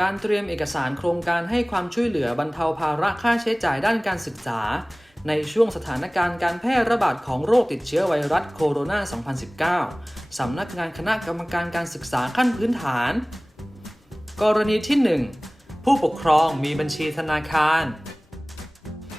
การเตรียมเอกสารโครงการให้ความช่วยเหลือบรรเทาภาระค่าใช้จ่ายด้านการศึกษา ในช่วงสถานการณ์การแพร่ระบาดของโรคติดเชื้อไวรัสโคโรนา 2019 สำนักงานคณะกรรมการการศึกษาขั้นพื้นฐาน กรณีที่ 1 ผู้ปกครองมีบัญชีธนาคาร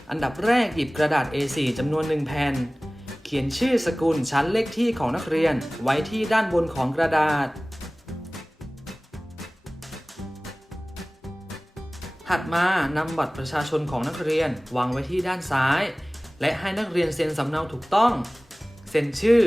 อันดับแรกหยิบกระดาษ A4 จำนวน 1 แผ่น เขียนชื่อสกุลชั้นเลขที่ของนักเรียนไว้ที่ด้านบนของกระดาษ ถัดมานำบัตรประชาชนของนักเรียนวางไว้ที่ด้านซ้าย และให้นักเรียนเซ็นสำเนาถูกต้อง เซ็นชื่อ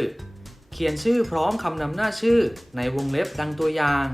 เขียนชื่อพร้อมคำนำหน้าชื่อในวงเล็บดังตัวอย่าง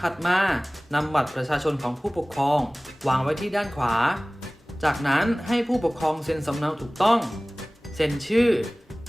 ถัดมานำบัตรประชาชนของผู้ปกครอง วางไว้ที่ด้านขวา จากนั้นให้ผู้ปกครองเซ็นสำเนาถูกต้อง เซ็นชื่อ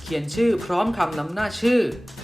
เขียนชื่อพร้อมคำนำหน้าชื่อ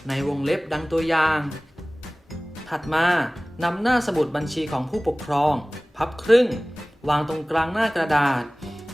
ในวงเล็บดังตัวอย่าง ถัดมานำหน้าสมุดบัญชีของผู้ปกครอง พับครึ่ง วางตรงกลางหน้ากระดาษ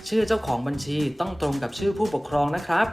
ชื่อเจ้าของบัญชีต้องตรงกับชื่อผู้ปกครองนะครับ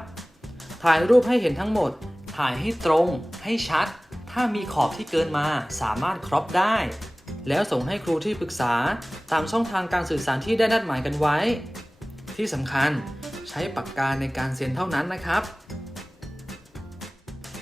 ถ่ายรูปให้เห็นทั้งหมด ถ่ายให้ตรง ให้ชัด ถ้ามีขอบที่เกินมาสามารถครอปได้ แล้วส่งให้ครูที่ปรึกษาตามช่องทางการสื่อสารที่ได้นัดหมายกันไว้ ที่สำคัญใช้ปากกาในการเซ็นเท่านั้นนะครับ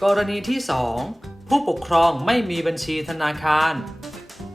กรณีที่ 2 ผู้ปกครองไม่มีบัญชีธนาคาร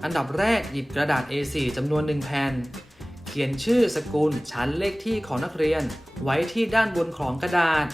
อันดับแรกหยิบกระดาษ A4 จำนวน1แผ่น เขียนชื่อสกุลชั้นเลขที่ของนักเรียนไว้ที่ด้านบนของกระดาษ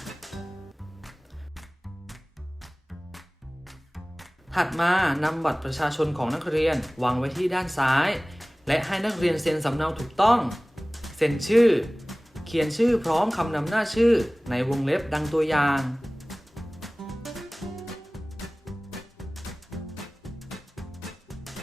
ถัดมานำบัตรประชาชนของนักเรียนวางไว้ที่ด้านซ้าย และให้นักเรียนเซ็นสำเนาถูกต้อง เซ็นชื่อ เขียนชื่อพร้อมคำนำหน้าชื่อในวงเล็บดังตัวอย่าง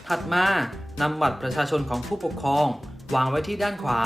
ถัดมานำบัตรประชาชนของผู้ปกครอง วางไว้ที่ด้านขวา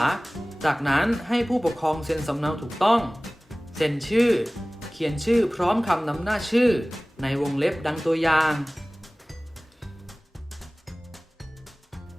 จากนั้นให้ผู้ปกครองเซ็นสำเนาถูกต้อง เซ็นชื่อ เขียนชื่อพร้อมคำนำหน้าชื่อ ในวงเล็บดังตัวอย่าง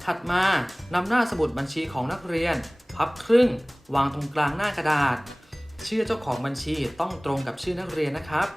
ถัดมานำหน้าสมุดบัญชีของนักเรียน พับครึ่ง วางตรงกลางหน้ากระดาษ ชื่อเจ้าของบัญชีต้องตรงกับชื่อนักเรียนนะครับ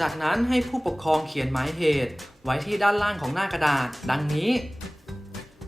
จากนั้นให้ผู้ปกครองเขียนหมายเหตุ ไว้ที่ด้านล่างของหน้ากระดาษ ดังนี้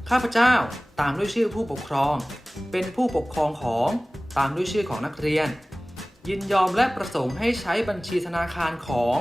ข้าพเจ้าตามด้วยชื่อผู้ปกครอง เป็นผู้ปกครองของตามด้วยชื่อของนักเรียน ยินยอมและประสงค์ให้ใช้บัญชีธนาคารของ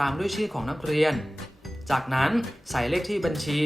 ตามด้วยชื่อของนักเรียน จากนั้นใส่เลขที่บัญชี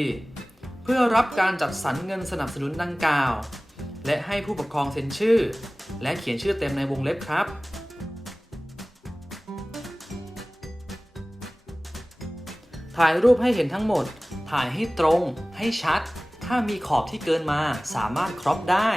เพื่อรับการจัดสรรเงินสนับสนุนดังกล่าว และให้ผู้ปกครองเซ็นชื่อ และเขียนชื่อเต็มในวงเล็บครับ ถ่ายรูปให้เห็นทั้งหมด ถ่ายให้ตรง ให้ชัด ถ้ามีขอบที่เกินมาสามารถครอปได้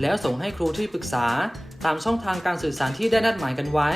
แล้วส่งให้ครูที่ปรึกษาตามช่องทางการสื่อสารที่ได้นัดหมายกันไว้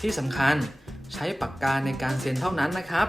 ที่สำคัญใช้ปากกาในการเซ็นเท่านั้นนะครับ